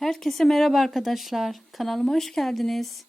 Herkese merhaba arkadaşlar. Kanalıma hoş geldiniz.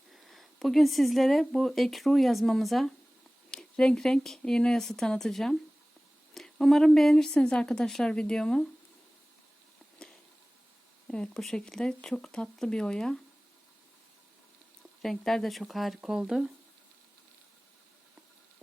Bugün sizlere bu ekru yazmamıza renk renk iğne yası tanıtacağım. Umarım beğenirsiniz arkadaşlar videomu. Evet bu şekilde çok tatlı bir oya. Renkler de çok harika oldu.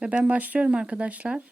Ve ben başlıyorum arkadaşlar.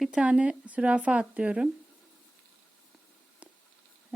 Bir tane zürafa atlıyorum.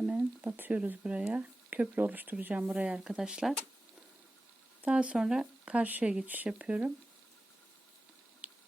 Hemen batıyoruz buraya. Köprü oluşturacağım buraya arkadaşlar. Daha sonra karşıya geçiş yapıyorum.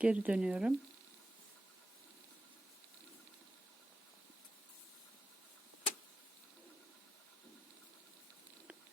Geri dönüyorum.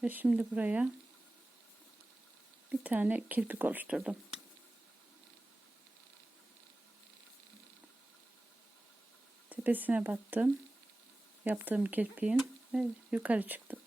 Ve şimdi buraya bir tane kirpik oluşturdum. Tepesine battım yaptığım kirpiğin ve yukarı çıktım.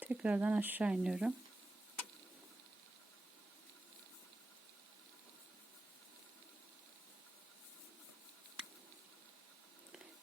Tekrardan aşağı iniyorum.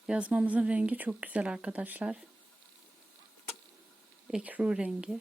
Yazmamızın rengi çok güzel arkadaşlar. Ekru rengi.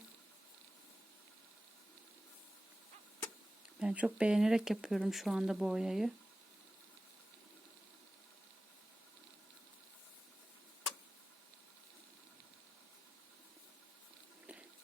Ben çok beğenerek yapıyorum şu anda bu boyayı.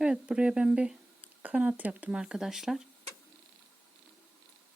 Evet buraya ben bir kanat yaptım arkadaşlar.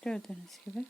Gördüğünüz gibi.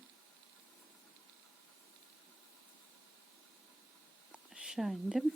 Aşağı indim.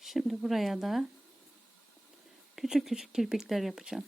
Şimdi buraya da küçük küçük kirpikler yapacağım.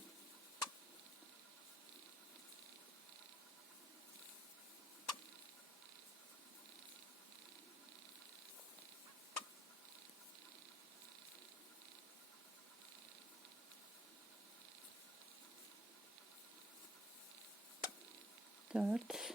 Dört,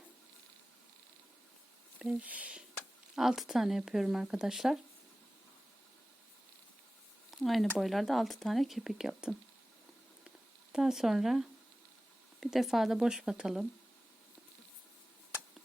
beş, altı tane yapıyorum arkadaşlar. Aynı boylarda altı tane kirpik yaptım. Daha sonra bir defa da boş batalım.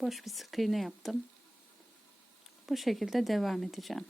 Boş bir sık iğne yaptım. Bu şekilde devam edeceğim.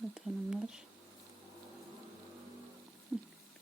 Evet hanımlar.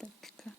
Bir dakika.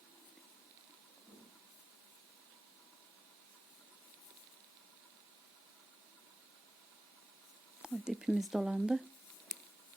Evet ipimiz dolandı.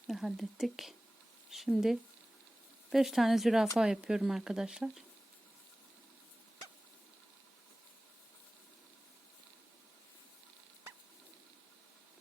Ve hallettik. Şimdi 5 tane zürafa yapıyorum arkadaşlar.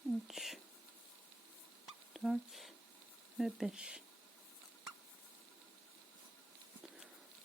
Üç, dört ve beş.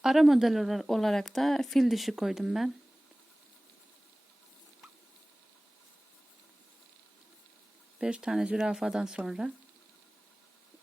Ara model olarak da fil dişi koydum ben. Beş tane zürafadan sonra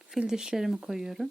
fil dişlerimi koyuyorum.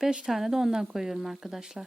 Beş tane de ondan koyuyorum arkadaşlar.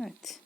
Evet.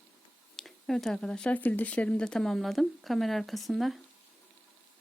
Evet arkadaşlar fil dişlerimi de tamamladım. Kamera arkasında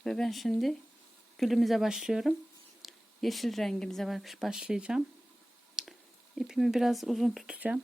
ve ben şimdi gülümüze başlıyorum. Yeşil rengimize başlayacağım. İpimi biraz uzun tutacağım.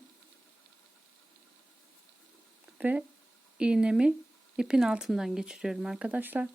Ve iğnemi ipin altından geçiriyorum arkadaşlar.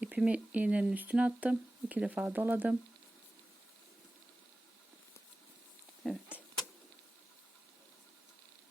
İpimi iğnenin üstüne attım. iki defa doladım. Evet.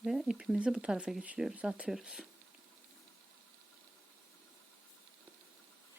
Ve ipimizi bu tarafa geçiriyoruz. Atıyoruz.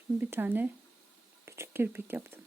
Şimdi bir tane küçük kirpik yaptım.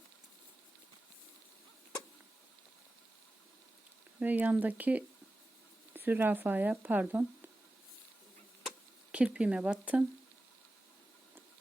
Ve yandaki zürafaya pardon kirpiğime battım.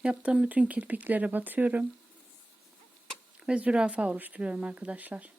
Yaptığım bütün kirpiklere batıyorum. Ve zürafa oluşturuyorum arkadaşlar.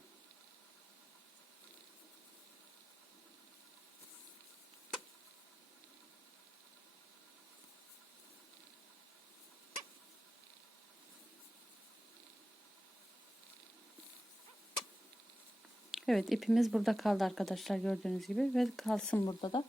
Evet ipimiz burada kaldı arkadaşlar gördüğünüz gibi ve kalsın burada da.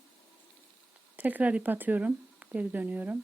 Tekrar ip atıyorum. Geri dönüyorum.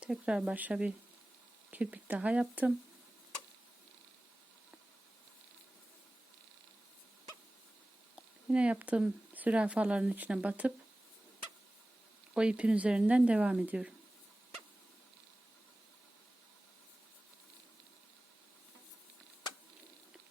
Tekrar başa bir kirpik daha yaptım. Yine yaptığım zürafaların içine batıp o ipin üzerinden devam ediyorum.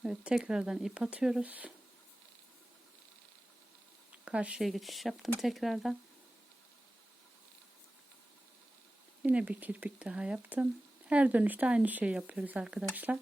Evet tekrardan ip atıyoruz. Karşıya geçiş yaptım tekrardan. Yine bir kirpik daha yaptım. Her dönüşte aynı şeyi yapıyoruz arkadaşlar.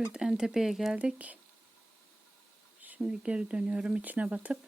Evet en tepeye geldik. Şimdi geri dönüyorum içine batıp.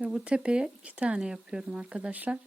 Ve bu tepeye iki tane yapıyorum arkadaşlar.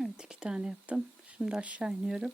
Evet iki tane yaptım. Şimdi aşağı iniyorum.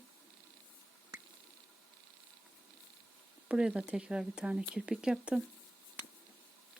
Buraya da tekrar bir tane kirpik yaptım.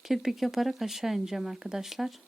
Kirpik yaparak aşağı ineceğim arkadaşlar.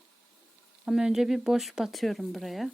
Ama önce bir boş batıyorum buraya.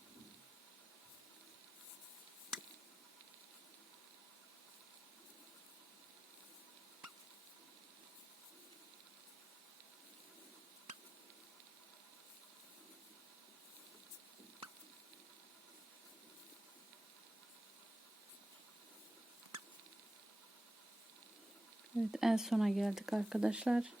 Evet en sona geldik arkadaşlar.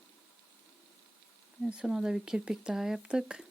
En sona da bir kirpik daha yaptık.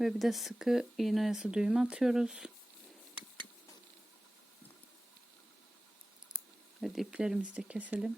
Ve bir de sıkı iğne oyası düğüm atıyoruz. Evet iplerimizi de keselim.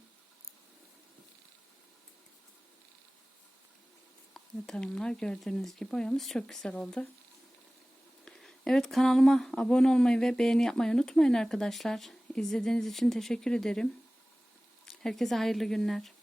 Evet hanımlar gördüğünüz gibi boyamız çok güzel oldu. Evet kanalıma abone olmayı ve beğeni yapmayı unutmayın arkadaşlar. İzlediğiniz için teşekkür ederim. Herkese hayırlı günler.